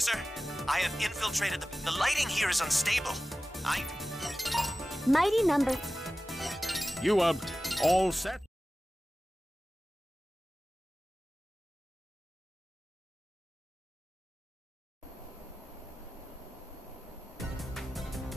Professor. I have infiltrated the... The lighting here is unstable. I... Mighty number. You are all set?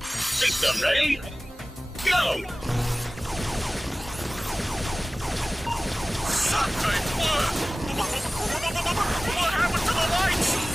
System ready? Go! Something! What happened to the lights?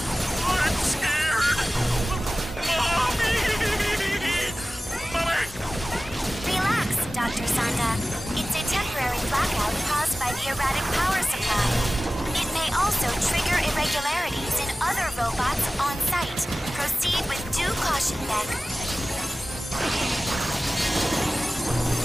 Site. Proceed with due caution, then.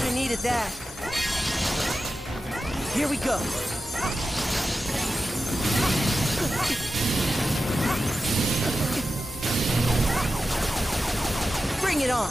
I needed that. Here we go. Bring it on.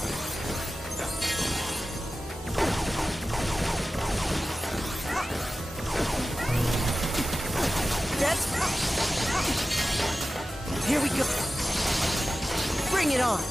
That's... Here we go. Bring it on.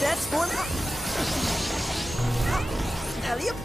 That's for... Alley-oop.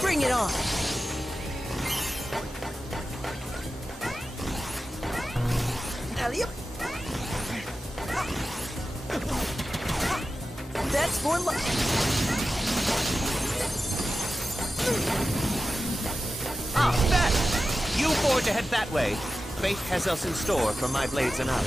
Bring it on. Alley-oop. That's for Forge ahead that way. Fate has else in store for my blades and I.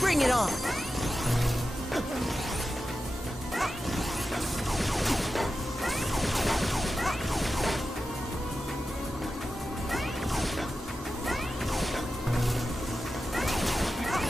Bring it on.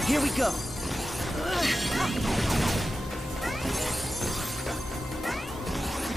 Here we go.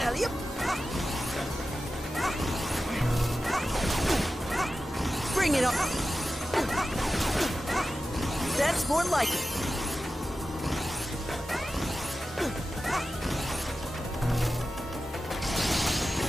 Alley-oop. Bring it on. That's more like it.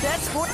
That's more.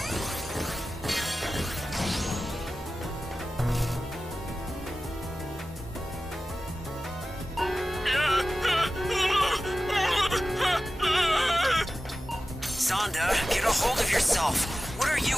Zonda, get a hold of yourself. What are you...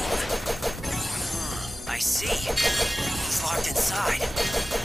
I see. He's locked inside.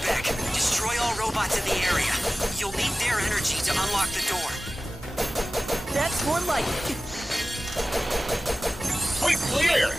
Beck, destroy all robots in the area. You'll need their energy to unlock the door. That's more like it. Point clear!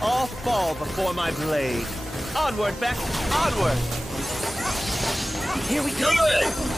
All fall before my blade. Onward, Beck! Onward! Here we go.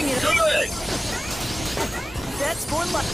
Bring it on. Good! That's more like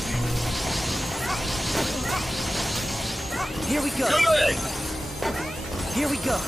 Here we go. Good! Here we go.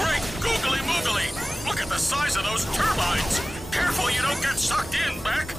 Great googly moogly! Look at the size of those turbines! Careful you don't get sucked in, Beck!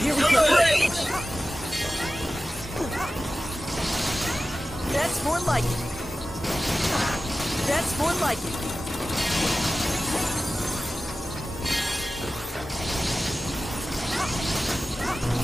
Here we go. Good! That's more like it. That's more like it.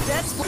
That's more.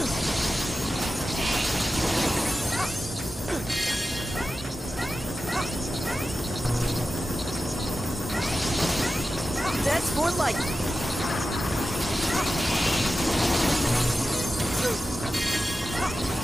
That's more like it.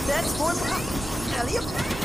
That's more. Alley-oop.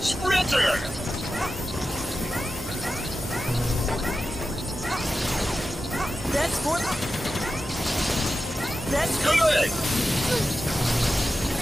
Sprinter! That's more. That's Good!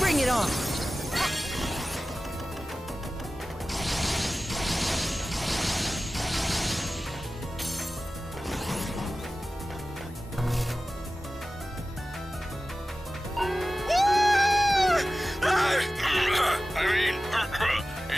Bring it on.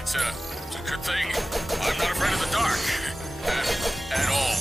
It's a, it's a good thing I'm not afraid of the dark. At, at all.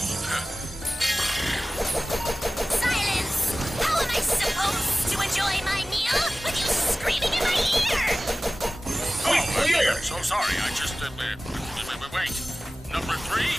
Silence! How am I supposed to enjoy my meal with you screaming in my ear? Oh, yeah. I'm so sorry. I just... Uh, uh, uh wait. Number three?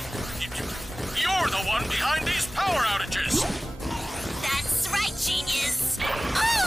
You're the one behind these power outages! That's right, genius! Oh!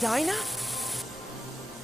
China?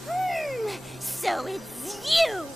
Hmm, so it's you!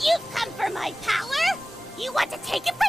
You've come for my power? You want to take it from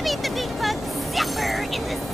to meet the big bug Zephyr in the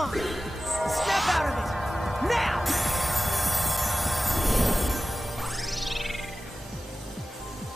on! Snap out of it! Now!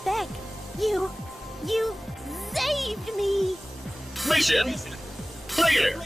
Beck, you... you saved me! Mission clear.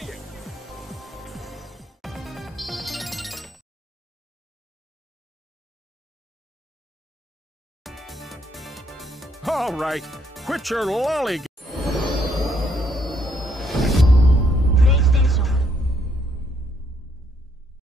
All right, quit your lollygagging.